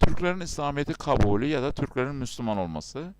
Türklerin İslamiyet'i kabulü ya da Türklerin Müslüman olması.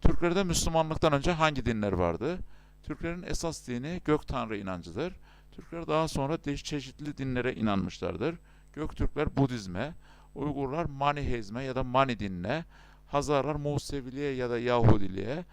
Türklerde Müslümanlıktan önce hangi dinler vardı? Türklerin esas dini gök tanrı inancıdır. Türkler daha sonra çeşitli dinlere inanmışlardır. Göktürkler Budizme, Uygurlar Maniheizme ya da Mani dinine, Hazarlar Museviliğe ya da Yahudiliğe,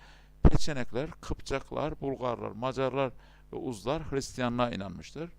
Peçenekler, Kıpçaklar, Bulgarlar, Macarlar ve Uzlar Hristiyanlığa inanmıştır.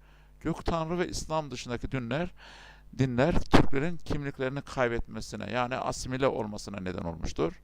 Gök Tanrı ve İslam dışındaki dinler, dinler Türklerin kimliklerini kaybetmesine yani asimile olmasına neden olmuştur.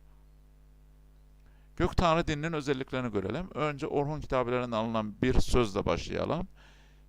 Gök Tanrı dininin özelliklerini görelim. Önce Orhun kitabelerinde alınan bir sözle başlayalım.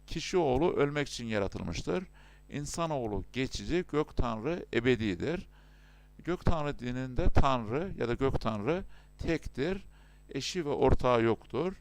Kişi oğlu ölmek için yaratılmıştır. İnsanoğlu geçici, gök tanrı ebedidir. Gök tanrı dininde tanrı ya da gök tanrı tektir. Eşi ve ortağı yoktur.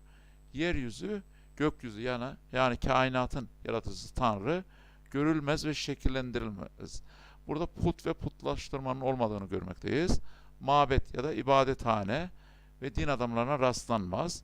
Yeryüzü, gökyüzü yani yani kainatın yaratıcısı tanrı görülmez ve şekillendirilmez. Burada put ve putlaştırmanın olmadığını görmekteyiz. Mabet ya da ibadethane ve din adamlarına rastlanmaz.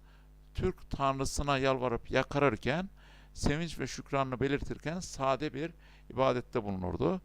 Türk tanrısına yalvarıp yakarırken sevinç ve şükranını belirtirken sade bir ibadette bulunurdu.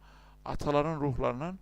Ataların ruhlarının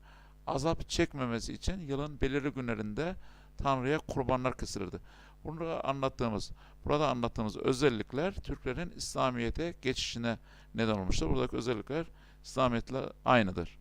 azap çekmemesi için yılın belirli günlerinde Tanrı'ya kurbanlar kesilirdi. Burada anlattığımız, burada anlattığımız özellikler Türklerin İslamiyet'e geçişine neden olmuştur. Buradaki özellikler İslamiyet'le aynıdır.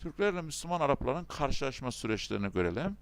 Türklerle Müslüman Arapların karşılaşma süreçlerini görelim.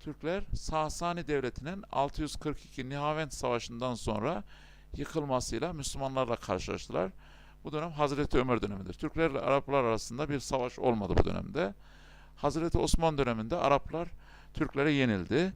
Türkler Sasani Devleti'nin 642 Nihavend Savaşı'ndan sonra yıkılmasıyla Müslümanlarla karşılaştılar. Bu dönem Hazreti Ömer dönemidir. Türkler ile Araplar arasında bir savaş olmadı bu dönemde. Hazreti Osman döneminde Araplar Türklere yenildi.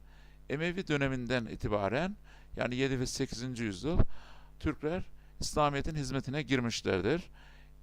Emevi döneminden itibaren yani 7 ve 8. yüzyıl Türkler İslamiyet'in hizmetine girmişlerdir.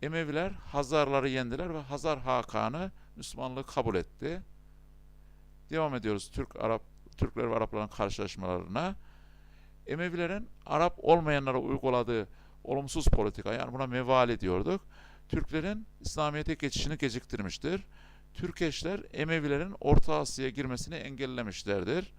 Emeviler Hazarları yendiler ve Hazar Hakan'ı Müslümanlığı kabul etti. Devam ediyoruz Türk Arap Türkler ve Arapların karşılaşmalarına. Emevilerin Arap olmayanlara uyguladığı olumsuz politika yani buna mevali diyorduk. Türklerin İslamiyet'e geçişini geciktirmiştir. Türkeşler Emevilerin Orta Asya'ya girmesini engellemişlerdir.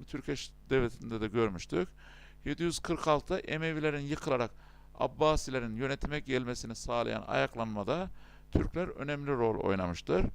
Bunu Türkeş devletinde de görmüştük. 746'da Emevilerin yıkılarak Abbasilerin yönetime gelmesini sağlayan ayaklanmada Türkler önemli rol oynamıştır.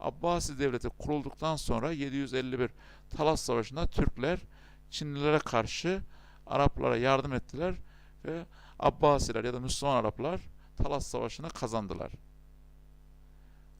Abbasi devleti kurulduktan sonra 751 Talas Savaşı'nda Türkler Çinlilere karşı Araplara yardım ettiler ve Abbasiler ya da Müslüman Araplar Talas Savaşı'nı kazandılar.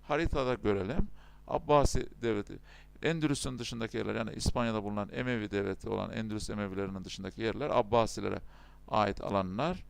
Haritada görelim. Abbasi devleti Endülüs'ün dışındaki yerler yani İspanya'da bulunan Emevi devleti olan Endülüs Emevilerinin dışındaki yerler Abbasilere ait alanlar.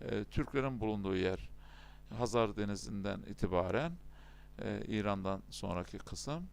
E, Türklerin bulunduğu yer Hazar Denizi'nden itibaren e, İran'dan sonraki kısım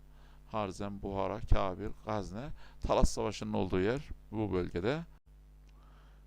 Harzem, Buhara, Kabil, Gazne, Talas Savaşı'nın olduğu yer bu bölgede.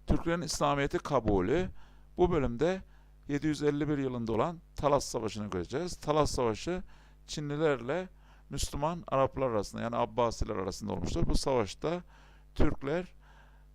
Türklerin İslamiyet'i kabulü bu bölümde 751 yılında olan Talas Savaşı'nı göreceğiz. Talas Savaşı Çinlilerle Müslüman Araplar arasında yani Abbasiler arasında olmuştur. Bu savaşta Türkler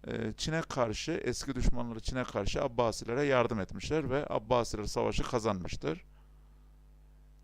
e, Çin'e karşı eski düşmanları Çin'e karşı Abbasilere yardım etmişler ve Abbasiler savaşı kazanmıştır.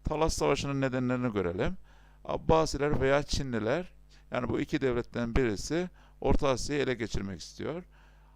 Talas Savaşı'nın nedenlerini görelim. Abbasiler veya Çinliler yani bu iki devletten birisi Orta Asya'yı ele geçirmek istiyor.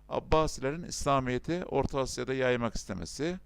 Abbasilerin İslamiyet'i Orta Asya'da yaymak istemesi.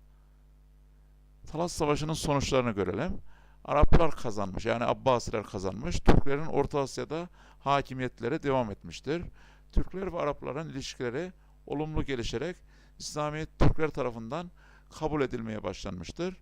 Talas Savaşı'nın sonuçlarını görelim. Araplar kazanmış yani Abbasiler kazanmış. Türklerin Orta Asya'da hakimiyetleri devam etmiştir. Türkler ve Arapların ilişkileri olumlu gelişerek İslamiyet Türkler tarafından kabul edilmeye başlanmıştır.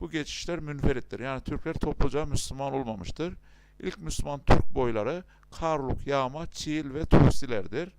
Bu geçişler münferittir. Yani Türkler topluca Müslüman olmamıştır. İlk Müslüman Türk boyları Karluk, Yağma, Çiğil ve Tusilerdir.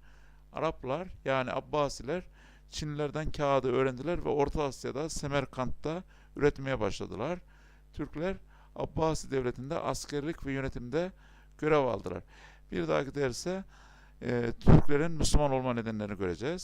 Araplar yani Abbasiler Çinlilerden kağıdı öğrendiler ve Orta Asya'da Semerkant'ta üretmeye başladılar. Türkler Abbasi devletinde askerlik ve yönetimde görev aldılar. Bir dahaki derse e, Türklerin Müslüman olma nedenlerini göreceğiz.